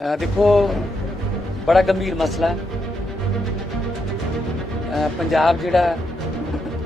ਦੇਖੋ, ਬੜਾ ਗੰਭੀਰ ਮਸਲਾ ਹੈ। ਪੰਜਾਬ ਜਿਹੜਾ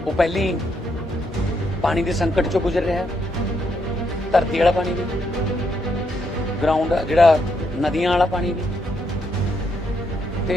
ਉਹ ਪਹਿਲੀ ਪਾਣੀ ਦੇ ਸੰਕਟ ਚੋਂ ਗੁਜ਼ਰ ਰਿਹਾ ਧਰਤੀ ਵਾਲਾ ਪਾਣੀ ਵੀ ਗਰਾਊਂਡ ਜਿਹੜਾ ਨਦੀਆਂ ਵਾਲਾ ਪਾਣੀ ਵੀ। ਤੇ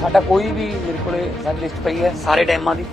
ਸਾਡਾ ਕੋਈ ਵੀ ਮੇਰੇ ਕੋਲੇ ਸਾਡੀ ਲਿਸਟ ਪਈ ਹੈ, ਸਾਰੇ ਡੈਮਾਂ ਦੀ।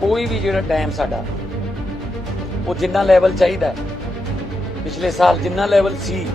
ਕੋਈ ਵੀ ਜਿਹੜਾ ਡੈਮ ਸਾਡਾ, ਉਹ ਜਿੰਨਾ ਲੈਵਲ ਚਾਹੀਦਾ ਹੈ ਪਿਛਲੇ ਸਾਲ ਜਿੰਨਾ ਲੈਵਲ ਸੀ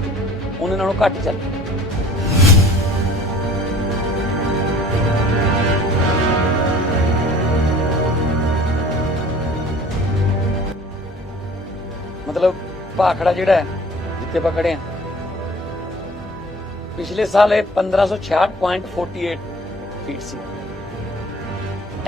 ਉਹਨਾਂ ਨਾਲੋਂ ਘੱਟ ਚੱਲ ਰਿਹਾ। ਮਤਲਬ ਭਾਖੜਾ ਜਿਹੜਾ ਹੈ ਜਿੱਥੇ ਆਪਾਂ ਖੜੇ ਹਾਂ ਪਿਛਲੇ ਸਾਲ ਇਹ 1566.48 ਫੀਟ ਸੀ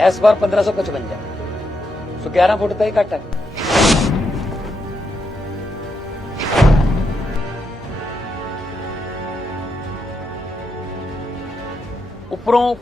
ਇਸ ਵਾਰ 1555 ਸੋ 11 ਫੁੱਟ ਤਾਂ ਇਹ ਘੱਟ ਹੈ ਉੱਪਰੋਂ,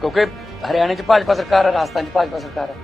ਕਿਉਂਕਿ ਹਰਿਆਣੇ 'ਚ ਭਾਜਪਾ ਸਰਕਾਰ ਹੈ, ਰਾਜਸਥਾਨ 'ਚ ਭਾਜਪਾ ਸਰਕਾਰ ਹੈ।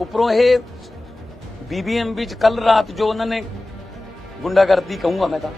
ਉੱਪਰੋਂ ਇਹ ਬੀਬੀਐਮਬੀ 'ਚ ਕੱਲ ਰਾਤ ਜੋ ਉਹਨਾਂ ਨੇ ਗੁੰਡਾਗਰਦੀ ਕਹੂੰਗਾ ਮੈਂ ਤਾਂ,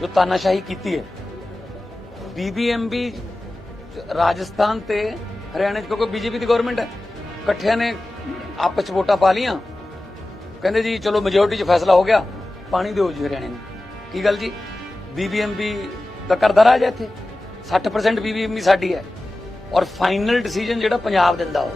ਜੋ ਤਾਨਾਸ਼ਾਹੀ ਕੀਤੀ ਹੈ ਬੀਬੀਐਮਬੀ ਰਾਜਸਥਾਨ ਤੇ ਹਰਿਆਣੇ 'ਚ, ਕਿਉਂਕਿ ਬੀਜੇਪੀ ਦੀ ਗਵਰਨਮੈਂਟ ਹੈ, ਇਕੱਠਿਆਂ ਨੇ ਆਪਸ 'ਚ ਵੋਟਾਂ ਪਾ ਲੀਆਂ ਕਹਿੰਦੇ ਜੀ, ਚਲੋ ਮੈਜੋਰਟੀ 'ਚ ਫੈਸਲਾ ਹੋ ਗਿਆ, ਪਾਣੀ ਦਿਓ ਜੀ ਹਰਿਆਣੇ ਨੂੰ। ਕੀ ਗੱਲ ਜੀ? ਬੀਬੀਐਮਬੀ ਦਾ ਕਰਦਾ ਰਾਜ ਹੈ ਇੱਥੇ। 60% ਬੀਬੀਐਮਬੀ ਸਾਡੀ ਹੈ। ਔਰ ਫਾਈਨਲ ਡਿਸੀਜਨ ਜਿਹੜਾ ਪੰਜਾਬ ਦਿੰਦਾ ਉਹ।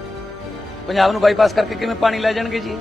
ਪੰਜਾਬ ਨੂੰ ਬਾਈਪਾਸ ਕਰਕੇ ਕਿਵੇਂ ਪਾਣੀ ਲੈ ਜਾਣਗੇ ਜੀ?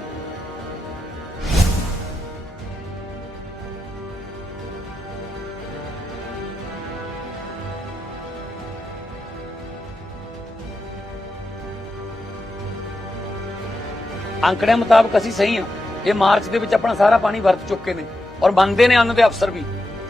ਅੰਕੜਿਆਂ ਮੁਤਾਬਕ ਅਸੀਂ ਸਹੀ ਹਾਂ। ਇਹ ਮਾਰਚ ਦੇ ਵਿੱਚ ਆਪਣਾ ਸਾਰਾ ਪਾਣੀ ਵਰਤ ਚੁੱਕੇ ਨੇ। ਔਰ ਮੰਨਦੇ ਨੇ ਉਹਨਾਂ ਦੇ ਅਫਸਰ ਵੀ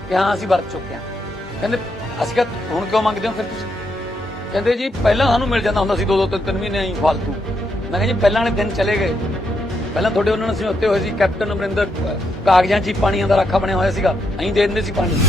ਕਿ ਹਾਂ ਅਸੀਂ ਵਰਤ ਚੁੱਕੇ ਹਾਂ। ਕਹਿੰਦੇ ਅਸੀਂ ਕਿਹਾ, ਹੁਣ ਕਿਉਂ ਮੰਗਦੇ ਹੋ ਫਿਰ ਤੁਸੀਂ? ਕਹਿੰਦੇ ਜੀ, ਪਹਿਲਾਂ ਸਾਨੂੰ ਮਿਲ ਜਾਂਦਾ ਹੁੰਦਾ ਸੀ ਦੋ ਦੋ ਤਿੰਨ ਤਿੰਨ ਮਹੀਨੇ ਹੀ ਫालतू ਮੈਂ ਕਿਹਾ ਜੀ, ਪਹਿਲਾਂ ਵਾਲੇ ਦਿਨ ਚਲੇ ਗਏ। ਪਹਿਲਾਂ ਤੁਹਾਡੇ ਉਹਨਾਂ ਨੂੰ ਸਮਝੌਤੇ ਹੋਏ ਸੀ, ਕੈਪਟਨ ਅਮਰਿੰਦਰ, ਕਾਗਜ਼ਾਂ 'ਚ ਹੀ ਪਾਣੀਆਂ ਦਾ ਰਾਖਾ ਬਣਿਆ ਹੋਇਆ ਸੀਗਾ। ਅਸੀਂ ਦੇ ਦਿੰਦੇ ਸੀ ਪਾਣੀ।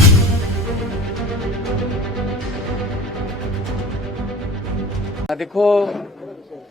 ਆਹ ਦੇਖੋ,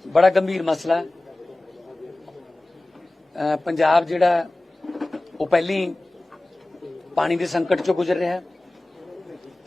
ਬੜਾ ਗੰਭੀਰ ਮਸਲਾ ਹੈ। ਪੰਜਾਬ ਜਿਹੜਾ, ਉਹ ਪਹਿਲੀ ਪਾਣੀ ਦੇ ਸੰਕਟ ਚੋਂ ਗੁਜ਼ਰ ਰਿਹਾ ਹੈ।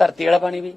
ਧਰਤੀ ਵਾਲਾ ਪਾਣੀ ਵੀ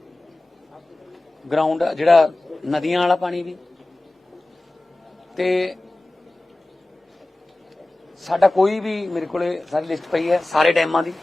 ਗਰਾਊਂਡ ਜਿਹੜਾ ਨਦੀਆਂ ਵਾਲਾ ਪਾਣੀ ਵੀ। ਤੇ ਸਾਡਾ ਕੋਈ ਵੀ ਮੇਰੇ ਕੋਲੇ ਸਾਰੀ ਲਿਸਟ ਪਈ ਹੈ, ਸਾਰੇ ਡੈਮਾਂ ਦੀ।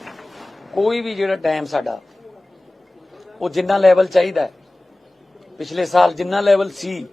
ਕੋਈ ਵੀ ਜਿਹੜਾ ਡੈਮ ਸਾਡਾ, ਉਹ ਜਿੰਨਾ ਲੈਵਲ ਚਾਹੀਦਾ ਹੈ, ਪਿਛਲੇ ਸਾਲ ਜਿੰਨਾ ਲੈਵਲ ਸੀ,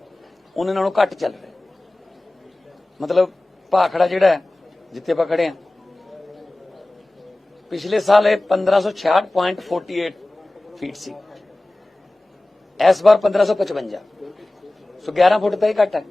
ਉਹਨਾਂ ਨਾਲੋਂ ਘੱਟ ਚੱਲ ਰਿਹਾ ਮਤਲਬ ਭਾਖੜਾ ਜਿਹੜਾ ਹੈ, ਜਿੱਥੇ ਆਪਾਂ ਖੜੇ ਹਾਂ, ਪਿਛਲੇ ਸਾਲ ਇਹ 1566.48 ਫੀਟ ਸੀ। ਇਸ ਵਾਰ 1555 ਸੋ 11 ਫੁੱਟ ਤਾਂ ਇਹ ਘੱਟ ਹੈ।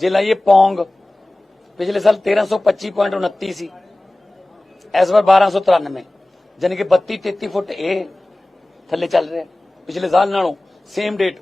ਜੇ ਲਾਈਏ ਪੌਂਗ, ਪਿਛਲੇ ਸਾਲ 1325.29 ਸੀ ਇਸ ਵਾਰ 1293 ਯਾਨੀ ਕਿ 32 33 ਫੁੱਟ ਇਹ ਥੱਲੇ ਚੱਲ ਰਿਹਾ। ਪਿਛਲੇ ਸਾਲ ਨਾਲੋਂ ਸੇਮ ਡੇਟ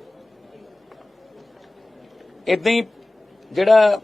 ਇਦਾਂ ਹੀ ਜਿਹੜਾ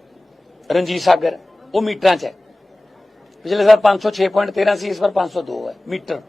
ਰਣਜੀਤ ਸਾਗਰ, ਉਹ ਮੀਟਰਾਂ 'ਚ ਹੈ। ਪਿਛਲੇ ਸਾਲ 506.13 ਸੀ ਇਸ ਵਾਰ 502 ਹੈ ਮੀਟਰ।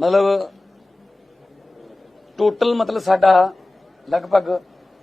ਮਤਲਬ ਟੋਟਲ ਮਤਲਬ ਸਾਡਾ ਲਗਭਗ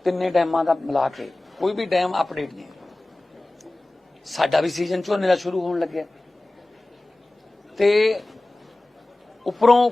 ਤਿੰਨੇ ਡੈਮਾਂ ਦਾ ਮਿਲਾ ਕੇ ਕੋਈ ਵੀ ਡੈਮ ਅਪਡੇਟ ਨਹੀਂ ਸਾਡਾ ਵੀ ਸੀਜ਼ਨ ਝੋਨੇ ਦਾ ਸ਼ੁਰੂ ਹੋਣ ਲੱਗਿਆ। ਤੇ ਉੱਪਰੋਂ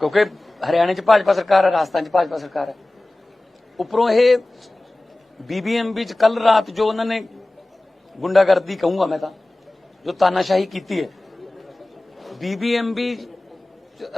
ਕਿਉਂਕਿ ਹਰਿਆਣੇ 'ਚ ਭਾਜਪਾ ਸਰਕਾਰ ਹੈ, ਰਾਜਸਥਾਨ 'ਚ ਭਾਜਪਾ ਸਰਕਾਰ ਹੈ। ਉੱਪਰੋਂ ਇਹ ਬੀਬੀਐਮਬੀ 'ਚ ਕੱਲ ਰਾਤ ਜੋ ਉਹਨਾਂ ਨੇ ਗੁੰਡਾਗਰਦੀ ਕਹੂੰਗਾ ਮੈਂ ਤਾਂ, ਜੋ ਤਾਨਾਸ਼ਾਹੀ ਕੀਤੀ ਹੈ ਬੀਬੀਐਮਬੀ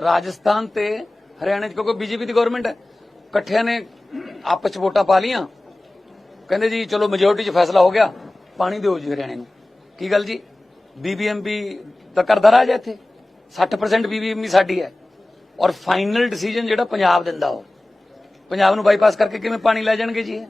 ਰਾਜਸਥਾਨ ਤੇ ਹਰਿਆਣੇ 'ਚ ਕਿਉਂਕਿ ਬੀਜੇਪੀ ਦੀ ਗਵਰਨਮੈਂਟ ਹੈ ਇਕੱਠਿਆਂ ਨੇ ਆਪਸ 'ਚ ਵੋਟਾਂ ਪਾ ਲੀਆਂ ਕਹਿੰਦੇ ਜੀ ਚਲੋ ਮੈਜੋਰਟੀ 'ਚ ਫੈਸਲਾ ਹੋ ਗਿਆ ਪਾਣੀ ਦਿਓ ਜੀ ਹਰਿਆਣੇ ਨੂੰ ਕੀ ਗੱਲ ਜੀ ਬੀਬੀਐਮਬੀ ਦਾ ਕਰਦਾ ਰਾਜ ਹੈ ਇੱਥੇ 60% ਬੀਬੀਐਮਬੀ ਸਾਡੀ ਹੈ ਔਰ ਫਾਈਨਲ ਡਿਸੀਜਨ ਜਿਹੜਾ ਪੰਜਾਬ ਦਿੰਦਾ ਉਹ ਪੰਜਾਬ ਨੂੰ ਬਾਈਪਾਸ ਕਰਕੇ ਕਿਵੇਂ ਪਾਣੀ ਲੈ ਜਾਣਗੇ ਜੀ ਇਹ?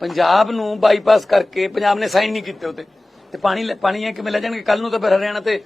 ਪੰਜਾਬ ਨੂੰ ਬਾਈਪਾਸ ਕਰਕੇ ਪੰਜਾਬ ਨੇ ਸਾਈਨ ਨਹੀਂ ਕੀਤੇ ਉਤੇ ਤੇ ਪਾਣੀ ਲੈ- ਪਾਣੀ ਇਹ ਕਿਵੇਂ ਲੈ ਜਾਣਗੇ? ਕੱਲ ਨੂੰ ਤਾਂ ਫਿਰ ਹਰਿਆਣਾ ਤੇ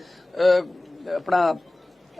ਆਪਣਾ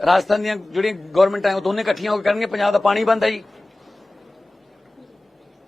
ਰਾਜਸਥਾਨ ਦੀਆਂ ਜਿਹੜੀਆਂ ਗਵਰਨਮੈਂਟ ਉਹ ਦੋਨੇ ਇਕੱਠੀਆਂ ਹੋ ਕੇ ਕਰਨਗੇ ਪੰਜਾਬ ਦਾ ਪਾਣੀ ਬੰਦ ਹੈ ਜੀ।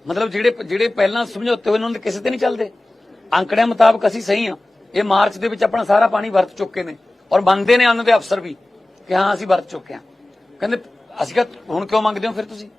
ਮਤਲਬ ਜਿਹੜੇ ਜਿਹੜੇ ਪਹਿਲਾਂ ਸਮਝੌਤੇ ਹੋਏ ਉਹਨਾਂ ਦੇ ਕਿਸੇ ਤੇ ਨਹੀਂ ਚੱਲਦੇ। ਅੰਕੜਿਆਂ ਮੁਤਾਬਕ ਅਸੀਂ ਸਹੀ ਹਾਂ ਇਹ ਮਾਰਚ ਦੇ ਵਿੱਚ ਆਪਣਾ ਸਾਰਾ ਪਾਣੀ ਵਰਤ ਚੁੱਕੇ ਨੇ। ਔਰ ਮੰਨਦੇ ਨੇ ਉਹਨਾਂ ਦੇ ਅਫਸਰ ਵੀ ਕਿ ਹਾਂ, ਅਸੀਂ ਵਰਤ ਚੁੱਕੇ ਹਾਂ ਕਹਿੰਦੇ, ਅਸੀਂ ਕਿਹਾ, ਹੁਣ ਕਿਉਂ ਮੰਗਦੇ ਹੋ ਫਿਰ ਤੁਸੀਂ?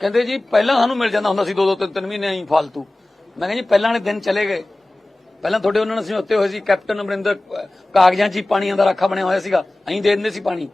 ਕਹਿੰਦੇ ਜੀ, ਪਹਿਲਾਂ ਸਾਨੂੰ ਮਿਲ ਜਾਂਦਾ ਹੁੰਦਾ ਸੀ ਦੋ ਦੋ ਤਿੰਨ ਤਿੰਨ ਮਹੀਨੇ ਹੀ ਫालतू ਮੈਂ ਕਿਹਾ ਜੀ, ਪਹਿਲਾਂ ਵਾਲੇ ਦਿਨ ਚਲੇ ਗਏ। ਪਹਿਲਾਂ ਤੁਹਾਡੇ ਉਹਨਾਂ ਨਾਲ ਸਮਝੌਤੇ ਹੋਏ ਸੀ, ਕੈਪਟਨ ਅਮਰਿੰਦਰ ਕਾਗਜ਼ਾਂ 'ਚ ਹੀ ਪਾਣੀਆਂ ਦਾ ਰਾਖਾ ਬਣਿਆ ਹੋਇਆ ਸੀਗਾ। ਅਸੀਂ ਦੇ ਦਿੰਦੇ ਸੀ ਪਾਣੀ।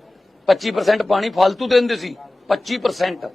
25% ਪਾਣੀ ਫालतू ਦੇ ਦਿੰਦੇ ਸੀ। 25%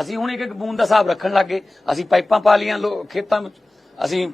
ਅਸੀਂ ਹੁਣ ਇੱਕ ਇੱਕ ਬੂੰਦ ਦਾ ਹਿਸਾਬ ਰੱਖਣ ਲੱਗੇ ਅਸੀਂ ਪਾਈਪਾਂ ਪਾ ਲੀਆਂ ਖੇਤਾਂ ਵਿੱਚ। ਅਸੀਂ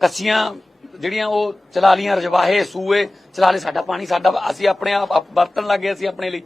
ਕੱਸੀਆਂ ਜਿਹੜੀਆਂ ਉਹ ਚਲਾ ਲੀਆਂ ਰਜਵਾਹੇ, ਸੂਏ, ਚਲਾ ਲਏ। ਸਾਡਾ ਪਾਣੀ, ਸਾਡਾ ਅਸੀਂ ਆਪਣੇ ਆਪ ਆਪ ਵਰਤਣ ਲੱਗੇ ਅਸੀਂ ਆਪਣੇ ਲਈ।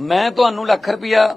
ਮੈਂ ਤੁਹਾਨੂੰ ਲੱਖ ਰੁਪਇਆ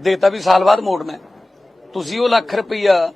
ਦੇਤਾ ਵੀ ਸਾਲ ਬਾਅਦ ਮੋੜਨਾ ਹੈ। ਤੁਸੀਂ ਉਹ ਲੱਖ ਰੁਪਇਆ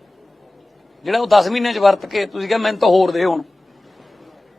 ਜਿਹੜਾ ਉਹ 10 ਮਹੀਨੇ ਚ ਵਰਤ ਕੇ ਤੁਸੀਂ ਕਿਹਾ ਮੈਨੂੰ ਤਾਂ ਹੋਰ ਦੇ ਹੁਣ।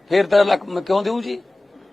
ਫੇਰ ਤਾਂ ਲੱਖ ਕਿਉਂ ਦੇਵਾਂ ਜੀ?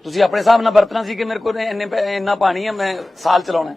ਤੁਸੀਂ ਆਪਣੇ ਹਿਸਾਬ ਨਾਲ ਵਰਤਣਾ ਸੀ ਕਿ ਮੇਰੇ ਕੋਲ ਇੰਨੇ ਇੰਨਾ ਪਾਣੀ ਹੈ ਮੈਂ ਸਾਲ ਚਲਾਉਣਾ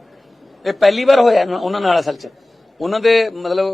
ਇਹ ਪਹਿਲੀ ਵਾਰ ਹੋਇਆ ਉਹਨਾਂ ਨਾਲ ਅਸਲ ਚ। ਉਹਨਾਂ ਦੇ ਮਤਲਬ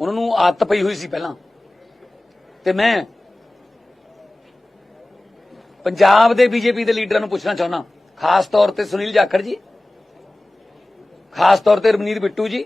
ਉਹਨਾਂ ਨੂੰ ਆਦਤ ਪਈ ਹੋਈ ਸੀ ਪਹਿਲਾਂ। ਤੇ ਮੈਂ ਪੰਜਾਬ ਦੇ ਬੀਜੇਪੀ ਦੇ ਲੀਡਰਾਂ ਨੂੰ ਪੁੱਛਣਾ ਚਾਹੁੰਦਾ। ਖਾਸ ਤੌਰ ਤੇ ਸੁਨੀਲ ਜਾਖੜ ਜੀ। ਖਾਸ ਤੌਰ ਤੇ ਰਮਨੀਤ ਬਿੱਟੂ ਜੀ।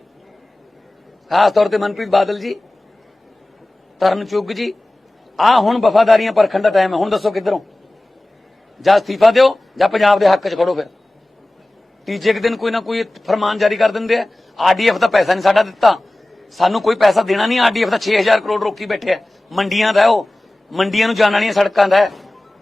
ਖਾਸ ਤੌਰ ਤੇ ਮਨਪ੍ਰੀਤ ਬਾਦਲ ਜੀ। ਤਰਨ ਚੁੱਗ ਜੀ, ਆ ਹੁਣ ਵਫਾਦਾਰੀਆਂ ਪਰਖਣ ਦਾ ਟਾਈਮ ਹੈ। ਹੁਣ ਦੱਸੋ ਕਿੱਧਰੋਂ? ਜਾਂ ਅਸਤੀਫਾ ਦਿਓ, ਜਾਂ ਪੰਜਾਬ ਦੇ ਹੱਕ 'ਚ ਖੜੋ ਫਿਰ। ਤੀਜੇ ਕੁ ਦਿਨ ਕੋਈ ਨਾ ਕੋਈ ਫਰਮਾਨ ਜਾਰੀ ਕਰ ਦਿੰਦੇ ਆ। ਆਰਡੀਐਫ ਦਾ ਪੈਸਾ ਨਹੀਂ ਸਾਡਾ ਦਿੱਤਾ। ਸਾਨੂੰ ਕੋਈ ਪੈਸਾ ਦੇਣਾ ਨਹੀਂ। ਆਰਡੀਐਫ ਦਾ 6000 ਕਰੋੜ ਰੋਕੀ ਬੈਠੇ ਬੈਠਿਆ ਮੰਡੀਆਂ ਦਾ ਉਹ। ਮੰਡੀਆਂ ਨੂੰ ਜਾਣ ਵਾਲੀਆਂ ਸੜਕਾਂ ਦਾ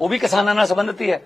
ਉਹ ਵੀ ਕਿਸਾਨਾਂ ਨਾਲ ਸੰਬੰਧਿਤ ਹੀ ਹੈ।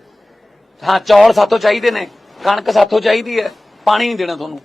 ਹਾਂ, ਚੌਲ ਸਾਥੋਂ ਚਾਹੀਦੇ ਨੇ। ਕਣਕ ਸਾਥੋਂ ਚਾਹੀਦੀ ਹੈ। ਪਾਣੀ ਨਹੀਂ ਦੇਣਾ ਤੁਹਾਨੂੰ।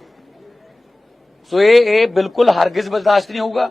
ਸੋ ਇਹ ਇਹ ਬਿਲਕੁਲ ਹਰਗਿਜ਼ ਬਰਦਾਸ਼ਤ ਨਹੀਂ ਹੋਊਗਾ।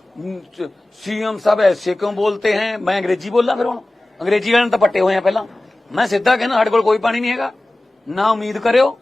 ਸੀਐਮ ਸਾਹਿਬ ਐਸੇ ਕਿਉਂ ਬੋਲਤੇ ਹੈ? ਮੈਂ ਅੰਗਰੇਜ਼ੀ ਬੋਲਾਂ ਫਿਰ ਹੁਣ? ਅੰਗਰੇਜ਼ੀ ਵਾਲਿਆਂ ਨੂੰ ਤਾਂ ਪੱਟੇ ਹੋਏ ਆ ਪਹਿਲਾਂ। ਮੈਂ ਸਿੱਧਾ ਕਹਿੰਦਾ ਸਾਡੇ ਕੋਲ ਕੋਈ ਪਾਣੀ ਨਹੀਂ ਹੈਗਾ। ਨਾ ਉਮੀਦ ਕਰਿਓ।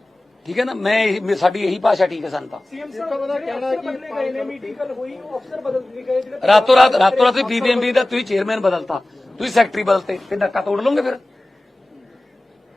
ਠੀਕ ਹੈ ਨਾ? ਮੈਂ ਸਾਡੀ ਇਹੀ ਭਾਸ਼ਾ ਠੀਕ ਹੈ ਸਾਨੂੰ ਤਾਂ ਸੀਐਮ ਸਾਹਿਬ ਦਾ ਕਹਿਣਾ ਹੈ ਕਿ ਗਏ ਨੇ ਮੀਟਿੰਗ ਕੱਲ ਹੋਈ ਉਹ ਅਫਸਰ ਬਦਲ ਦਿੱਤੇ ਗਏ ਜਿਹੜੇ ਰਾਤੋਂ ਰਾਤ ਰਾਤੋਂ ਰਾਤ ਬੀਬੀਐਮਬੀ ਦਾ ਤੁਸੀਂ ਚੇਅਰਮੈਨ ਬਦਲਤਾ। ਤੁਸੀਂ ਸੈਕਟਰੀ ਬਦਲਤੇ। ਤੇ ਨੱਕਾ ਤੋੜ ਲਓਗੇ ਫਿਰ?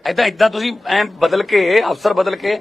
ਏਦਾਂ ਏਦਾਂ ਤੁਸੀਂ ਐ ਬਦਲ ਕੇ ਅਫਸਰ ਬਦਲ ਕੇ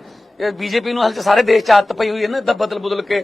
ਬੀਜੇਪੀ ਨੂੰ ਹਾਲ ਚ ਸਾਰੇ ਦੇਸ਼ ਚ ਆਦਤ ਪਈ ਹੋਈ ਹੈ ਨਾ ਏਦਾਂ ਬਦਲ ਬਦਲ ਕੇ।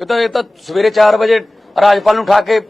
ਇਹ ਤਾਂ ਇਹ ਤਾਂ ਸਵੇਰੇ 4 ਵਜੇ ਰਾਜਪਾਲ ਨੂੰ ਉਠਾ ਕੇ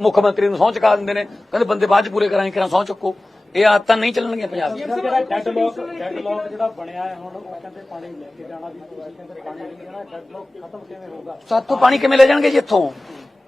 ਮੁੱਖ ਮੰਤਰੀ ਨੂੰ ਸਹੁੰ ਚੁਕਾ ਦਿੰਦੇ ਨੇ। ਕਹਿੰਦੇ ਬੰਦੇ ਬਾਅਦ ਚ ਪੂਰੇ ਕਰਾਂਗੇ ਕਿਰਾਂ ਸਹੁੰ ਚੁੱਕੋ। ਇਹ ਆਦਤਾਂ ਨਹੀਂ ਚੱਲਣਗੀਆਂ ਪੰਜਾਬ 'ਚ। ਜਿਹੜਾ ਡੈਡਲੌਕ ਡੈਡਲੌਕ ਜਿਹੜਾ ਬਣਿਆ ਹੈ ਹੁਣ ਉਹ ਕਹਿੰਦੇ ਪਾਣੀ ਲੈ ਕੇ ਜਾਣਾ ਵੀ ਕਹਿੰਦੇ ਪਾਣੀ ਨਹੀਂ ਜਾਣਾ ਡੈਡਲੌਕ ਖਤਮ ਕਿਵੇਂ ਹੋਊਗਾ? ਸਾਤੋਂ ਪਾਣੀ ਕਿਵੇਂ ਲੈ ਜਾਣਗੇ ਜੀ ਇੱਥੋਂ?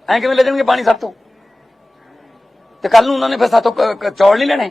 ਐਂ ਕਿਵੇਂ ਲੈ ਜਾਣਗੇ ਪਾਣੀ ਸਾਤੋਂ? ਤੇ ਕੱਲ ਨੂੰ ਉਹਨਾਂ ਨੇ ਫਿਰ ਕ- ਚੌਲ ਨਹੀਂ ਲੈਣੇ?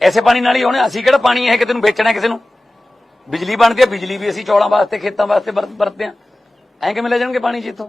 ਐਸੇ ਪਾਣੀ ਨਾਲ ਹੀ ਹੋਣੇ। ਅਸੀਂ ਕਿਹੜਾ ਪਾਣੀ ਇਹ ਕਿਤੇ ਨੂੰ ਵੇਚਣਾ ਕਿਸੇ ਨੂੰ? ਬਿਜਲੀ ਬਣਦੀ ਹੈ ਬਿਜਲੀ ਵੀ ਅਸੀਂ ਚੌਲਾਂ ਵਾਸਤੇ ਖੇਤਾਂ ਵਾਸਤੇ ਵਰਤ- ਵਰਤਦੇ ਆ ਐਂ ਕਿਵੇਂ ਲੈ ਜਾਣਗੇ ਪਾਣੀ ਜੀ ਇੱਥੋਂ?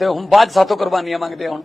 ਤੇ ਹੁਣ ਬਾਅਦ ਸਾਥੋਂ ਕੁਰਬਾਨੀਆਂ ਮੰਗਦੇ ਹੁਣ।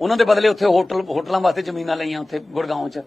ਉਹਨਾਂ ਦੇ ਬਦਲੇ ਉੱਥੇ ਹੋਟਲ ਹੋਟਲਾਂ ਵਾਸਤੇ ਜ਼ਮੀਨਾਂ ਲਈਆਂ ਉੱਥੇ ਗੁੜਗਾਉਂ 'ਚ।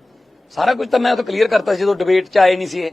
ਸਾਰਾ ਕੁਝ ਤਾਂ ਮੈਂ ਉਹ ਕਲੀਅਰ ਕਰਤਾ ਸੀ ਜਦੋਂ ਡਿਬੇਟ 'ਚ ਆਏ ਨਹੀਂ ਸੀ ਇਹ।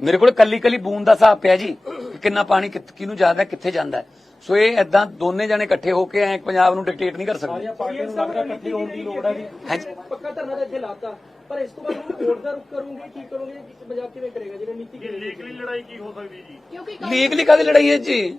ਮੇਰੇ ਕੋਲ ਕੱਲੀ ਕੱਲੀ ਬੂੰਦ ਦਾ ਹਿਸਾਬ ਪਿਆ ਜੀ ਕਿੰਨਾ ਪਾਣੀ ਕਿਹਨੂੰ ਜਾਂਦਾ ਕਿੱਥੇ ਜਾਂਦਾ। ਸੋ ਇਹ ਐਦਾਂ ਦੋਨੇ ਜਣੇ ਇਕੱਠੇ ਹੋ ਕੇ ਐ ਪੰਜਾਬ ਨੂੰ ਡਿਕਟੇਟ ਨਹੀਂ ਕਰ ਸਕਦੇ। ਸਾਰੀਆਂ ਪਾਰਟੀਆਂ ਨੂੰ ਲੱਗਦਾ ਇਕੱਠੀ ਹੋਣ ਦੀ ਲੋੜ ਹੈ ਵੀ ਹਾਂਜੀ। ਪੱਕਾ ਧਰਨਾ ਤਾਂ ਇੱਥੇ ਲਾਤਾ। ਪਰ ਇਸ ਤੋਂ ਬਾਅਦ ਹੁਣ ਕੋਰਟ ਦਾ ਰੁਕ ਕਰੋਗੇ ਕੀ ਕਰੋਗੇ ਪੰਜਾਬ ਕਿਵੇਂ ਕਰੇਗਾ? ਜਿਹੜਾ ਨੀਤੀ ਲੀਗਲੀ ਲੜਾਈ ਕੀ ਹੋ ਸਕਦੀ ਜੀ? ਕਿਉਂਕਿ ਲੀਗਲੀ ਕਾਦੀ ਲੜਾਈ ਹੈ ਜੀ?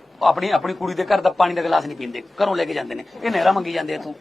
ਆਪਣੀ ਆਪਣੀ ਕੁੜੀ ਦੇ ਘਰ ਦਾ ਪਾਣੀ ਦਾ ਗਲਾਸ ਨਹੀਂ ਪੀਂਦੇ ਘਰੋਂ ਲੈ ਕੇ ਜਾਂਦੇ ਨੇ। ਇਹ ਨਹਿਰਾ ਮੰਗੀ ਜਾਂਦੇ ਇਥੋਂ।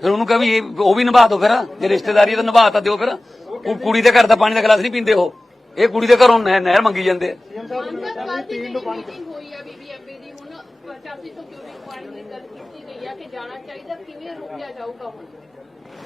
ਫਿਰ ਉਹਨੂੰ ਕਹਾਂ ਵੀ ਇਹ ਉਹ ਵੀ ਨਿਭਾ ਦਿਓ ਫਿਰ ਜੇ ਰਿਸ਼ਤੇਦਾਰੀ ਤਾਂ ਨਿਭਾ ਤਾਂ ਦਿਓ ਫਿਰ। ਉਹ ਕੁੜੀ ਦੇ ਘਰ ਦਾ ਪਾਣੀ ਦਾ ਗਲਾਸ ਨਹੀਂ ਪੀਂਦੇ ਉਹ। ਇਹ ਕੁੜੀ ਦੇ ਘਰੋਂ ਨਹਿ- ਨਹਿਰ ਮੰਗੀ ਜਾਂਦੇ ਆ। ਅੰਮ੍ਰਿਤਪਾਲ ਦੀ ਜਿਹੜੀ ਮੀਟਿੰਗ ਹੋਈ ਆ ਬੀਬੀਐਮਬੀ ਦੀ। ਹੁਣ 85 ਤੋਂ ਕਿਊਬਿਕ ਪੁਆਇੰਟ ਦੀ ਗੱਲ ਕੀਤੀ ਗਈ ਆ ਕਿ ਜਾਣਾ ਚਾਹੀਦਾ।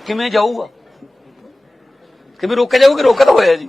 ਕਿਵੇਂ ਜਾਊਗਾ ਹੁਣ? ਕਿਵੇਂ ਰੋਕਿਆ ਜਾਊਗਾ ਕਿ ਰੋਕਿਆ ਤਾਂ ਹੋਇਆ ਜੀ।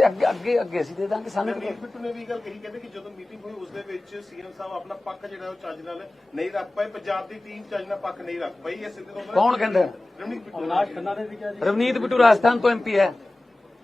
ਤੇ ਅੱਗੇ ਅੱਗੇ ਅੱਗੇ ਅਸੀਂ ਦੇ ਦਾਂਗੇ ਸਾਨੂੰ ਰਣਜੀਤ ਬਿੱਟੂ ਨੇ ਵੀ ਗੱਲ ਕਹੀ ਕਹਿੰਦੇ ਕਿ ਜਦੋਂ ਮੀਟਿੰਗ ਹੋਈ ਉਸ ਦੇ ਵਿੱਚ ਸੀਐਮ ਸਾਹਿਬ ਆਪਣਾ ਪੱਖ ਜਿਹੜਾ ਉਹ ਚੱਜ ਨਾਲ ਨਹੀਂ ਰੱਖ ਪਾਏ। ਪੰਜਾਬ ਦੀ ਟੀਮ ਚੱਜ ਨਾਲ ਪੱਖ ਨਹੀਂ ਰੱਖ ਪਾਈ। ਇਹ ਸਿੱਧੇ ਤੌਰ ਕੌਣ ਕਹਿੰਦਾ? ਹੈ? ਰਣਜੀਤ ਬਿੱਟੂ। ਅਵਨਾਸ਼ ਖੰਨਾ ਨੇ ਵੀ ਕਿਹਾ ਜੀ। ਰਵਨੀਤ ਬਿੱਟੂ ਰਾਜਸਥਾਨ ਤੋਂ ਐਮਪੀ ਹੈ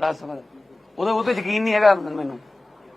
ਰਾਜ ਸਭਾ ਦਾ। ਉਹਦਾ ਉਹ ਤੇ ਯਕੀਨ ਨਹੀਂ ਹੈਗਾ ਮੈਨੂੰ।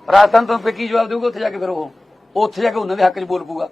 ਰਾਜਸਥਾਨ ਤੋਂ ਫਿਰ ਕੀ ਜਵਾਬ ਦੇਊਗਾ? ਉੱਥੇ ਜਾ ਕੇ ਫਿਰ ਉਹ ਉਹ ਉੱਥੇ ਜਾ ਕੇ ਉਹਨਾਂ ਦੇ ਹੱਕ 'ਚ ਬੋਲ ਪੂਗਾ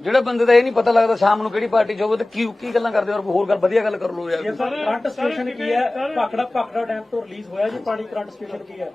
ਜਿਹੜਾ ਬੰਦੇ ਦਾ ਇਹ ਨਹੀਂ ਪਤਾ ਲੱਗਦਾ ਸ਼ਾਮ ਨੂੰ ਕਿਹੜੀ ਪਾਰਟੀ 'ਚ ਹੋਵੇ ਤੇ ਕੀ ਕੀ ਗੱਲਾਂ ਕਰਦੇ ਔਰ ਹੋਰ ਗੱਲ ਵਧੀਆ ਗੱਲ ਕਰ ਲੋ ਯਾਰ। ਕਰੰਟ ਸਟੇਸ਼ਨ ਕੀ ਹੈ? ਭਾਖੜਾ ਭਾਖੜਾ ਡੈਮ ਤੋਂ ਰਿਲੀਜ਼ ਹੋਇਆ ਜੀ ਪਾਣੀ ਕਰੰਟ ਸਟੇਸ਼ਨ ਕੀ ਹੈ?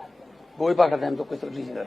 ਕੋਈ ਪਾਕਰ ਟਾਈਮ ਤੋਂ ਕੋਈ ਰਿਲੀਜ਼ ਕਰ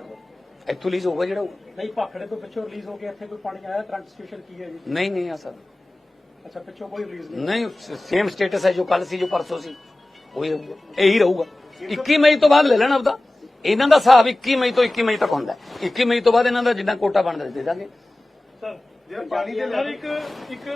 ਇੱਥੋਂ ਰਿਲੀਜ਼ ਹੋਊਗਾ ਜਿਹੜਾ ਉਹ। ਨਹੀਂ ਭਾਖੜੇ ਤੋਂ ਪਿੱਛੋਂ ਰਿਲੀਜ਼ ਹੋ ਕੇ ਇੱਥੇ ਕੋਈ ਪਾਣੀ ਆਇਆ ਕਰੰਟ ਸਟੇਸ਼ਨ ਕੀ ਹੈ ਜੀ? ਨਹੀਂ ਨਹੀਂ ਆ ਸਰ। ਅੱਛਾ ਪਿੱਛੋਂ ਕੋਈ ਰਿਲੀਜ਼ ਨਹੀਂ ਨਹੀਂ ਸੇਮ ਸਟੇਟਸ ਹੈ ਜੋ ਕੱਲ ਸੀ ਜੋ ਪਰਸੋਂ ਸੀ। ਉਹੀ ਰਹੂਗਾ ਇਹੀ ਰਹੂਗਾ। 21 ਮਈ ਤੋਂ ਬਾਅਦ ਲੈ ਲੈਣਾ ਆਪਦਾ। ਇਹਨਾਂ ਦਾ ਹਿਸਾਬ 21 ਮਈ ਤੋਂ 21 ਮਈ ਤੱਕ ਹੁੰਦਾ। ਹੈ 21 ਮਈ ਤੋਂ ਬਾਅਦ ਇਹਨਾਂ ਦਾ ਜਿੰਨਾ ਕੋਟਾ ਬਣਦਾ ਦੇ ਦਾਂਗੇ। ਜਿਹੜਾ ਪਾਣੀ ਦੇ ਸਰ ਇੱਕ ਇੱਕ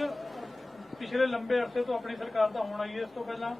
ਪਿਛਲੇ ਲੰਬੇ ਅਰਸੇ ਤੋਂ ਆਪਣੀ ਸਰਕਾਰ ਦਾ ਹੋਣਾ ਹੀ ਹੈ। ਇਸ ਤੋਂ ਪਹਿਲਾਂ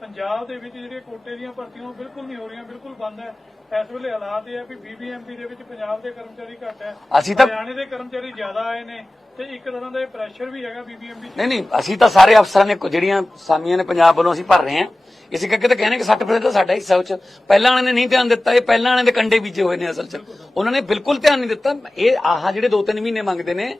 ਪੰਜਾਬ ਦੇ ਵਿੱਚ ਜਿਹੜੀਆਂ ਕੋਟੇ ਦੀਆਂ ਭਰਤੀਆਂ ਉਹ ਬਿਲਕੁਲ ਨਹੀਂ ਹੋ ਰਹੀਆਂ ਬਿਲਕੁਲ ਬੰਦ ਹੈ। ਇਸ ਵੇਲੇ ਹਾਲਾਤ ਇਹ ਹੈ ਵੀ ਬੀਬੀਐਮਪੀ ਦੇ ਵਿੱਚ ਪੰਜਾਬ ਦੇ ਕਰਮਚਾਰੀ ਘੱਟ ਹੈ। ਅਸੀਂ ਤਾਂ- ਹਰਿਆਣੇ ਦੇ ਕਰਮਚਾਰੀ ਜ਼ਿਆਦਾ ਆਏ ਨੇ ਤੇ ਇੱਕ ਤਰ੍ਹਾਂ ਦਾ ਇਹ ਪ੍ਰੈਸ਼ਰ ਵੀ ਹੈਗਾ ਬੀਬੀਐਮਪੀ ਨਹੀਂ ਨਹੀਂ ਅਸੀਂ ਤਾਂ ਸਾਰੇ ਅਫਸਰਾਂ ਨੇ ਜਿਹੜੀਆਂ ਸਾਮੀਆਂ ਨੇ ਪੰਜਾਬ ਵੱਲੋਂ ਅਸੀਂ ਭਰ ਰਹੇ ਹਾਂ ਇਸੇ ਕਰਕੇ ਤਾਂ ਕਹਿੰਦੇ ਕਿ 60% ਤਾਂ ਸਾਡਾ ਹਿੱਸਾ ਉਹ ਪਹਿਲਾਂ ਵਾਲਿਆਂ ਨੇ ਨਹੀਂ ਧਿਆਨ ਦਿੱਤਾ, ਇਹ ਪਹਿਲਾਂ ਵਾਲਿਆਂ ਦੇ ਕੰਡੇ ਬੀਜੇ ਹੋਏ ਨੇ ਅਸਲ ਚ। ਉਹਨਾਂ ਨੇ ਬਿਲਕੁਲ ਧਿਆਨ ਨਹੀਂ ਦਿੱਤਾ। ਇਹ ਆਹ ਜਿਹੜੇ 2-3 ਮਹੀਨੇ ਮੰਗਦੇ ਨੇ,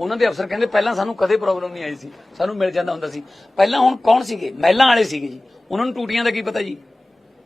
ਉਹਨਾਂ ਦੇ ਅਫਸਰ ਕਹਿੰਦੇ ਪਹਿਲਾਂ ਸਾਨੂੰ ਕਦੇ ਪ੍ਰੋਬਲਮ ਨਹੀਂ ਆਈ ਸੀ। ਸਾਨੂੰ ਮਿਲ ਜਾਂਦਾ ਹੁੰਦਾ ਸੀ। ਪਹਿਲਾਂ ਹੁਣ ਕੌਣ ਸੀਗੇ? ਮਹਿਲਾਂ ਵਾਲੇ ਸੀਗੇ ਜੀ। ਉਹਨਾਂ ਨੂੰ ਟੂਟੀਆਂ ਦਾ ਕੀ ਪਤਾ ਜੀ?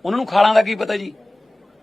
ਉਹਨਾਂ ਨੂੰ ਖਾਲਾਂ ਦਾ ਕੀ ਪਤਾ ਜੀ?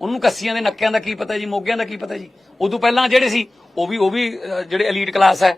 ਉਹਨਾਂ ਨੂੰ ਕੱਸੀਆਂ ਦੇ ਨੱਕਿਆਂ ਦਾ ਕੀ ਪਤਾ ਜੀ? ਮੋਗਿਆਂ ਦਾ ਕੀ ਪਤਾ ਜੀ? ਉਦੋਂ ਪਹਿਲਾਂ ਜਿਹੜੇ ਸੀ, ਉਹ ਵੀ ਉਹ ਵੀ ਜਿਹੜੇ ਐਲੀਟ ਕਲਾਸ ਹੈ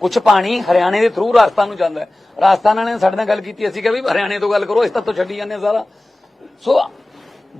ਕੁਝ ਪਾਣੀ ਹਰਿਆਣੇ ਦੇ ਥਰੂ ਰਾਜਸਥਾਨ ਨੂੰ ਜਾਂਦਾ ਹੈ। ਰਾਜਸਥਾਨ ਨੇ ਸਾਡੇ ਨਾਲ ਗੱਲ ਕੀਤੀ, ਅਸੀਂ ਕਿ ਵੀ ਹਰਿਆਣੇ ਤੋਂ ਗੱਲ ਕਰੋ, ਇਸ ਤੱਕ ਤੋਂ ਛੱਡੀ ਜਾਂਦੇ ਸਾਰਾ। ਸੋ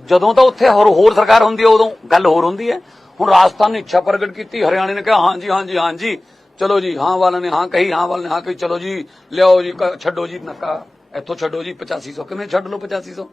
ਜਦੋਂ ਤਾਂ ਉੱਥੇ ਹੋਰ ਹੋਰ ਸਰਕਾਰ ਹੁੰਦੀ ਹੈ, ਉਦੋਂ ਗੱਲ ਹੋਰ ਹੁੰਦੀ ਹੈ। ਹੁਣ ਰਾਜਸਥਾਨ ਨੇ ਇੱਛਾ ਪ੍ਰਗਟ ਕੀਤੀ, ਹਰਿਆਣੇ ਨੇ ਕਿਹਾ ਹਾਂਜੀ ਹਾਂਜੀ ਹਾਂਜੀ ਚਲੋ ਜੀ, ਹਾਂ ਵਾਲਿਆਂ ਨੇ ਹਾਂ ਕਹੀ, ਹਾਂ ਵਾਲਿਆਂ ਨੇ ਹਾਂ ਕਹੀ, ਚਲੋ ਜੀ, ਲਿਆਓ ਜੀ ਛੱਡੋ ਜੀ, ਨੱਕਾ, ਇੱਥੋਂ ਛੱਡੋ ਜੀ 8500 ਕਿਵੇਂ ਛੱਡ ਲਓ 8500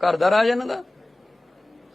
ਘਰ ਦਾ ਰਾਜ ਇਹਨਾਂ ਦਾ?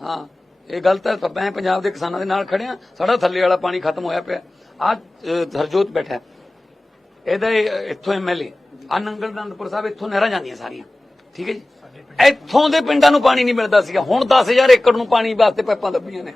ਹਾਂ, ਇਹ ਗਲਤ ਹੈ ਮੈਂ ਪੰਜਾਬ ਦੇ ਕਿਸਾਨਾਂ ਦੇ ਨਾਲ ਖੜਿਆ, ਸਾਡਾ ਥੱਲੇ ਵਾਲਾ ਪਾਣੀ ਖਤਮ ਹੋਇਆ ਪਿਆ। ਆ ਹਰਜੋਤ ਬੈਠਾ। ਇਹਦਾ ਇਹ- ਇੱਥੋਂ ਐਮਐਲਏ ਆ ਨੰਗਲ ਦੰਦਪੁਰ ਸਾਹਿਬ ਇੱਥੋਂ ਨਹਿਰਾਂ ਜਾਂਦੀਆਂ ਸਾਰੀਆਂ। ਠੀਕ ਹੈ ਜੀ? ਇੱਥੋਂ ਦੇ ਪਿੰਡਾਂ ਨੂੰ ਪਾਣੀ ਨਹੀਂ ਮਿਲਦਾ ਸੀਗਾ। ਹੁਣ 10000 ਏਕੜ ਨੂੰ ਪਾਣੀ ਵਾਸਤੇ ਪਾਈਪਾਂ ਦੱਬੀਆਂ ਨੇ।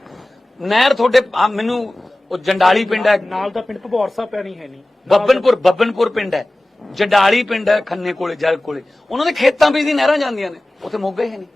ਨਹਿਰ ਤੁਹਾਡੇ ਮੈਨੂੰ ਉਹ ਜੰਡਾਲੀ ਪਿੰਡ ਹੈ। ਨਾਲ ਦਾ ਪਿੰਡ ਭਬੌਰ ਸਾਹਿਬ ਪੈਣੀ ਹੈ ਨਹੀਂ। ਬੱਬਨਪੁਰ ਬੱਬਨਪੁਰ ਪਿੰਡ ਹੈ। ਜੰਡਾਲੀ ਪਿੰਡ ਹੈ ਖੰਨੇ ਕੋਲੇ ਜਲ ਕੋਲੇ। ਉਹਨਾਂ ਦੇ ਖੇਤਾਂ ਵਿੱਚ ਦੀ ਨਹਿਰਾਂ ਜਾਂਦੀਆਂ ਨੇ। ਉੱਥੇ ਮੋਗੇ ਹੈ ਨਹੀਂ।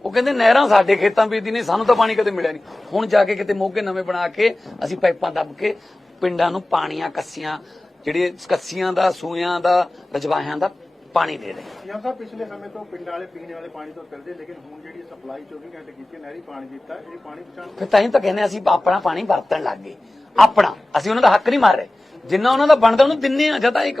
ਉਹ ਕਹਿੰਦੇ ਨਹਿਰਾਂ ਸਾਡੇ ਖੇਤਾਂ ਵਿੱਚ ਦੀ ਨੇ ਸਾਨੂੰ ਤਾਂ ਪਾਣੀ ਕਦੇ ਮਿਲਿਆ ਨਹੀਂ। ਹੁਣ ਜਾ ਕੇ ਕਿਤੇ ਮੋਗੇ ਨਵੇਂ ਬਣਾ ਕੇ ਅਸੀਂ ਪਾਈਪਾਂ ਦੱਬ ਕੇ ਪਿੰਡਾਂ ਨੂੰ ਪਾਣੀਆਂ ਕੱਸੀਆਂ ਜਿਹੜੇ ਕੱਸੀਆਂ ਦਾ ਸੂਇਆਂ ਦਾ ਰਜਵਾਹਿਆਂ ਦਾ ਪਾਣੀ ਦੇ ਰਹੇ। ਸੀਐਮ ਸਾਹਿਬ ਪਿਛਲੇ ਸਮੇਂ ਤੋਂ ਪਿੰਡਾਂ ਵਾਲੇ ਪੀਣ ਵਾਲੇ ਪਾਣੀ ਤੋਂ ਫਿਰਦੇ ਲੇਕਿਨ ਹੁਣ ਜਿਹੜੀ ਸਪਲਾਈ 24 ਘੰਟੇ ਕੀਤੀ ਨਹਿਰੀ ਪਾਣੀ ਦਿੱਤਾ ਇਹ ਪਾਣੀ ਬਚਾਉਣ ਫਿਰ ਤਾਂ ਹੀ ਤਾਂ ਕਹਿੰਦੇ ਅਸੀਂ ਆਪਣਾ ਪਾਣੀ ਵਰਤਣ ਲੱਗ ਗਏ। ਆਪਣਾ ਅਸੀਂ ਉਹਨਾਂ ਦਾ ਹੱਕ ਨਹੀਂ ਮਾਰ ਰਹੇ। ਜਿੰਨਾ ਉਹਨਾਂ ਦਾ ਬਣਦਾ ਉਹਨੂੰ ਦਿੰਨੇ ਆ ਜਦ ਇੱਕ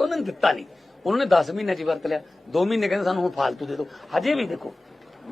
ਉਹਨਾਂ ਨੇ ਦਿੱਤਾ ਨਹੀਂ। ਉਹਨਾਂ ਨੇ 10 ਮਹੀਨੇ ਚ ਵਰਤ ਲਿਆ। 2 ਮਹੀਨੇ ਕਹਿੰਦੇ ਸਾਨੂੰ ਹੁਣ ਫਾਲਤੂ ਦੇ ਦਿਓ। ਹਜੇ ਵੀ ਦੇਖੋ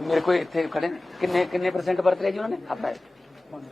ਮੇਰੇ ਕੋਲ ਇੱਥੇ ਖੜੇ ਨੇ। ਕਿੰਨੇ ਕਿੰਨੇ ਪਰਸੈਂਟ ਵਰਤ ਲਿਆ ਜੀ ਉਹਨਾਂ ਨੇ? ਆਪਾਂ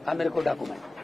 ਆ ਮੇਰੇ ਕੋਲ ਡਾਕੂਮੈਂਟ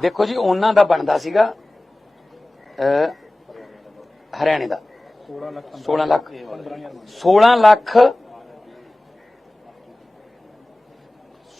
ਦੇਖੋ ਜੀ ਉਹਨਾਂ ਦਾ ਬਣਦਾ ਸੀਗਾ ਹਰਿਆਣੇ ਦਾ। 16 ਲੱਖ। 16 ਲੱਖ 16 ਲੱਖ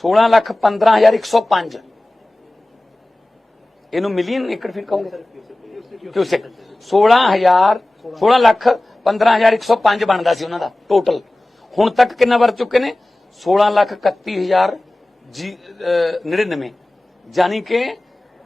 16 ਲੱਖ 15105 ਇਹਨੂੰ ਮਿਲੀਅਨ ਏਕੜ ਫਿਰ ਕਹੋਗੇ? ਕਿਊਸੈਕ। 16000 16 ਲੱਖ 15105 ਬਣਦਾ ਸੀ ਉਹਨਾਂ ਦਾ ਟੋਟਲ ਹੁਣ ਤੱਕ ਕਿੰਨਾ ਵਰ ਚੁੱਕੇ ਨੇ? 16 ਲੱਖ 31000 ਜੀ ਅਹ, 99 ਯਾਨੀ ਕਿ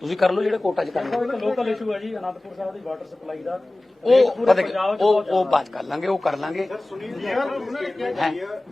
ਤੁਸੀਂ ਕਰ ਲਓ ਜਿਹੜੇ ਕੋਰਟਾਂ 'ਚ ਕਰਨਾ। ਲੋਕਲ ਇਸ਼ੂ ਹੈ ਜੀ ਅਨੰਦਪੁਰ ਸਾਹਿਬ ਦੀ ਵਾਟਰ ਸਪਲਾਈ ਦਾ। ਉਹ ਪੂਰੇ ਪਤਾ ਕੀ- ਉਹ ਉਹ ਬਾਤ ਕਰ ਲਾਂਗੇ ਉਹ ਕਰ ਲਾਂਗੇ। ਸੁਨੀਲ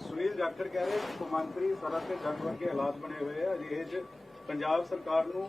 ਸੁਨੀਲ ਕਹਿ ਰਹੇ ਕਿ ਮੰਤਰੀ ਸੜਕ ਤੇ ਜੰਗ ਵਰਗੇ ਹਾਲਾਤ ਬਣੇ ਹੋਏ ਆ। ਅਜਿਹੇ 'ਚ ਪੰਜਾਬ ਸਰਕਾਰ ਨੂੰ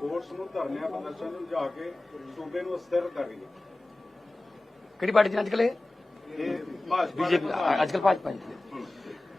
ਫੋਰਸ ਨੂੰ ਧਰਨਿਆਂ ਪ੍ਰਦਰਸ਼ਨ ਨੂੰ ਲਿਜਾ ਕੇ ਸੂਬੇ ਨੂੰ ਅਸਥਿਰ ਕਰ ਰਹੀ ਹੈ। ਕਿਹੜੀ ਪਾਰਟੀ ਚ ਅੱਜ ਦੇ ਬੀਜੇਪੀ ਅੱਜ ਕੱਲ ਭਾਜਪਾ ਜੀ।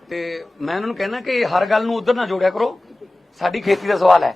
ਤੇ ਮੈਂ ਉਹਨਾਂ ਨੂੰ ਕਹਿਣਾ ਕਿ ਹਰ ਗੱਲ ਨੂੰ ਉਧਰ ਨਾ ਜੋੜਿਆ ਕਰੋ। ਸਾਡੀ ਖੇਤੀ ਦਾ ਸਵਾਲ ਹੈ।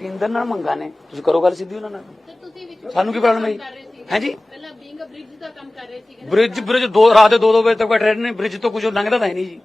ਕੇਂਦਰ ਨਾਲ ਮੰਗਾ ਨੇ ਤੁਸੀਂ ਕਰੋ ਗੱਲ ਸਿੱਧੀ ਉਹਨਾਂ ਨਾਲ ਤੇ ਤੁਸੀਂ ਵਿੱਚ ਸਾਨੂੰ ਕੀ ਪ੍ਰੋਬਲਮ ਹੈ ਜੀ? ਕਰ ਰਹੇ ਸੀ। ਹੈਂ ਜੀ? ਪਹਿਲਾਂ ਬੀਇੰਗ ਅ ਬ੍ਰਿਜ ਦਾ ਕੰਮ ਕਰ ਰਹੇ ਸੀਗੇ। ਬ੍ਰਿਜ ਬ੍ਰਿਜ ਦੋ ਰਾਤ ਦੇ 2-2 ਵਜੇ ਤੱਕ ਬੈਠੇ ਰਹਿੰਦੇ ਨੇ ਬ੍ਰਿਜ ਤੋਂ ਕੁਝ ਲੰਘਦਾ ਤਾਂ ਹੈ ਨਹੀਂ ਜੀ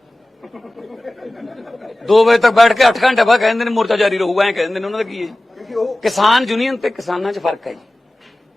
2 ਵਜੇ ਤੱਕ ਬੈਠ ਕੇ 8 ਘੰਟੇ ਬਾਅਦ ਕਹਿੰਦੇ ਨੇ ਮੋਰਚਾ ਜਾਰੀ ਰਹੂਗਾ ਐ ਕਹਿੰਦੇ ਨੇ ਉਹਨਾਂ ਦਾ ਕੀ ਹੈ ਜੀ ਕਿਸਾਨ ਯੂਨੀਅਨ ਤੇ ਕਿਸਾਨਾਂ 'ਚ ਫ਼ਰਕ ਹੈ ਜੀ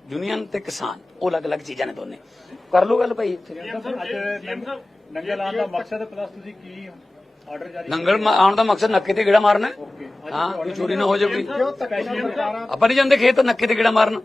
ਯੂਨੀਅਨ ਤੇ ਕਿਸਾਨ ਉਹ ਅਲੱਗ-ਅਲੱਗ ਚੀਜ਼ਾਂ ਨੇ ਦੋਨੇ ਕਰ ਲਓ ਗੱਲ ਭਾਈ ਇੱਥੇ ਨੰਗਲ ਆਉਣ ਦਾ ਮਕਸਦ ਪਲੱਸ ਤੁਸੀਂ ਕੀ ਮਾ- ਆਉਣ ਦਾ ਮਕਸਦ ਨੱਕੇ ਤੇ ਗੇੜਾ ਮਾਰਨਾ ਹੈ। ਹਾਂ ਕੋਈ ਚੋਰੀ ਨਾ ਹੋ ਜਾਵੇ ਕੋਈ। ਆਪਾਂ ਨਹੀਂ ਜਾਂਦੇ ਖੇਤ ਨੱਕੇ ਤੇ ਗੇੜਾ ਮਾਰਨ।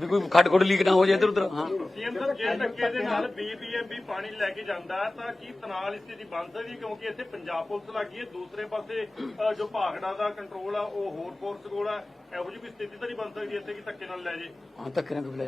ਵੀ ਕੋਈ ਖੱਡ ਖੁੱਡ ਲੀਕ ਨਾ ਹੋ ਜਾਏ ਇੱਧਰ ਉੱਧਰ ਹਾਂ। ਸੀਐਮ ਸਾਹਿਬ ਜੇ ਧੱਕੇ ਦੇ ਨਾਲ ਬੀਬੀਐਮਬੀ ਪਾਣੀ ਲੈ ਕੇ ਜਾਂਦਾ ਹੈ ਤਾਂ ਕੀ ਤਨਾਲ ਸਥਿਤੀ ਬਣ ਸਕਦੀ ਹੈ? ਕਿਉਂਕਿ ਇੱਥੇ ਪੰਜਾਬ ਪੁਲਿਸ ਲੱਗੀ ਹੈ ਦੂਸਰੇ ਪਾਸੇ ਅ, ਜੋ ਭਾਗੜਾ ਦਾ ਕੰਟਰੋਲ ਆ ਉਹ ਹੋਰ ਫੋਰਸ ਕੋਲ ਆ ਇਹੋ ਜਿਹੀ ਕੋਈ ਸਥਿਤੀ ਤਾਂ ਨਹੀਂ ਬਣ ਸਕਦੀ ਇੱਥੇ ਕਿ ਧੱਕੇ ਨਾਲ ਲੈ ਜੇ? ਹਾਂ ਧੱਕੇ ਨਾਲ ਕਿਉਂ ਲੈ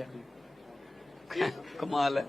ਜਾ ਕਮਾਲ ਹੈ।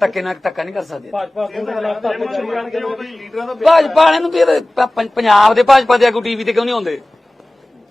ਧੱਕੇ ਨਾਲ ਧੱਕਾ ਨਹੀਂ ਕਰ ਸਕਦੇ। ਭਾਜਪਾ ਦੇ ਖਿਲਾਫ ਧਰਨੇ ਜਾਰੀ ਕਰਨਗੇ ਲੀਡਰਾਂ ਦਾ ਭਾਜਪਾ ਵਾਲਿਆਂ ਨੂੰ ਵੀ ਇਹਦੇ ਪ- ਪ- ਪੰਜਾਬ ਦੇ ਭਾਜਪਾ ਦੇ ਆਗੂ ਟੀਵੀ ਤੇ ਕਿਉਂ ਨਹੀਂ ਆਉਂਦੇ?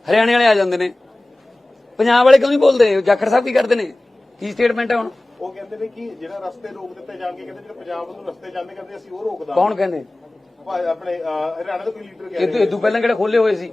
ਹਰਿਆਣੇ ਵਾਲੇ ਆ ਜਾਂਦੇ ਨੇ। ਪੰਜਾਬ ਵਾਲੇ ਕਿਉਂ ਨਹੀਂ ਬੋਲਦੇ? ਜਾਖੜ ਸਾਹਿਬ ਕੀ ਕਰਦੇ ਨੇ? ਕੀ ਸਟੇਟਮੈਂਟ ਹੈ ਹੁਣ? ਉਹ ਕਹਿੰਦੇ ਨੇ ਕਿ ਜਿਹੜਾ ਰਸਤੇ ਰੋਕ ਦਿੱਤੇ ਜਾਣਗੇ ਕਹਿੰਦੇ ਜਿਹੜੇ ਪੰਜਾਬ ਵੱਲੋਂ ਰਸਤੇ ਜਾਂਦੇ ਕਹਿੰਦੇ ਅਸੀਂ ਉਹ ਰੋਕ ਦਾਂਗੇ ਕੌਣ ਕਹਿੰਦੇ? ਭਾ- ਆਪਣੇ ਅਹ, ਹਰਿਆਣਾ ਦਾ ਕੋਈ ਲੀਡਰ ਕਹਿ ਇਦੋਂ ਰਿਹਾ ਇਦੋਂ ਪਹਿਲਾਂ ਕਿਹੜੇ ਖੋਲੇ ਹੋਏ ਸੀ?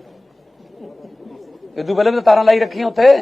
ਇਦੋਂ ਪਹਿਲਾਂ ਵੀ ਤਾਂ ਤਾਰਾਂ ਲਾਈ ਰੱਖੀਆਂ ਉੱਥੇ।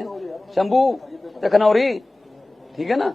ਸ਼ੰਭੂ ਤੇ ਖਨੌਰੀ ਠੀਕ ਹੈ ਨਾ?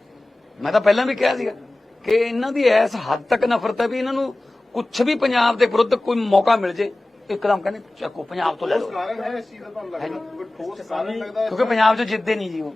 ਮੈਂ ਤਾਂ ਪਹਿਲਾਂ ਵੀ ਕਿਹਾ ਸੀਗਾ ਕਿ ਇਹਨਾਂ ਦੀ ਐਸ ਹੱਦ ਤੱਕ ਨਫ਼ਰਤ ਹੈ ਵੀ ਇਹਨਾਂ ਨੂੰ ਕੁਝ ਵੀ ਪੰਜਾਬ ਦੇ ਵਿਰੁੱਧ ਕੋਈ ਮੌਕਾ ਮਿਲ ਜੇ ਇੱਕਦਮ ਕਹਿੰਦੇ ਚੱਕੋ ਪੰਜਾਬ ਤੋਂ ਲੈ ਲਓ। ਕਾਰਨ ਹੈ ਇਸ ਚੀਜ਼ ਦਾ ਤੁਹਾਨੂੰ ਲੱਗਦਾ? ਕੋਈ ਠੋਸ ਕਾਰਨ ਲੱਗਦਾ ਹੈ ਕਿਉਂਕਿ ਪੰਜਾਬ 'ਚ ਜਿੱਤਦੇ ਨਹੀਂ ਜੀ ਉਹ।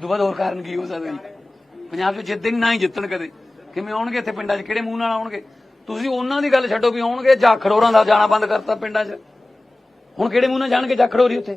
ਤੋਂ ਬਾਅਦ ਹੋਰ ਕਾਰਨ ਕੀ ਹੋ ਸਕਦਾ ਜੀ? ਪੰਜਾਬ 'ਚ ਜਿੱਤਦੇ ਨਹੀਂ ਨਾ ਹੀ ਜਿੱਤਣ ਕਦੇ। ਕਿਵੇਂ ਆਉਣਗੇ ਇੱਥੇ ਪਿੰਡਾਂ 'ਚ? ਕਿਹੜੇ ਮੂੰਹ ਨਾਲ ਆਉਣਗੇ? ਤੁਸੀਂ ਉਹਨਾਂ ਦੀ ਗੱਲ ਛੱਡੋ ਵੀ ਆਉਣਗੇ ਜਾਂ ਖੜੋਰਾਂ ਦਾ ਜਾਣਾ ਬੰਦ ਕਰਤਾ ਪਿੰਡਾਂ 'ਚ? ਹੁਣ ਕਿਹੜੇ ਮੂੰਹ ਨਾਲ ਜਾਣਗੇ ਜਾਂ ਖੜੋਰੀ ਉੱਥੇ?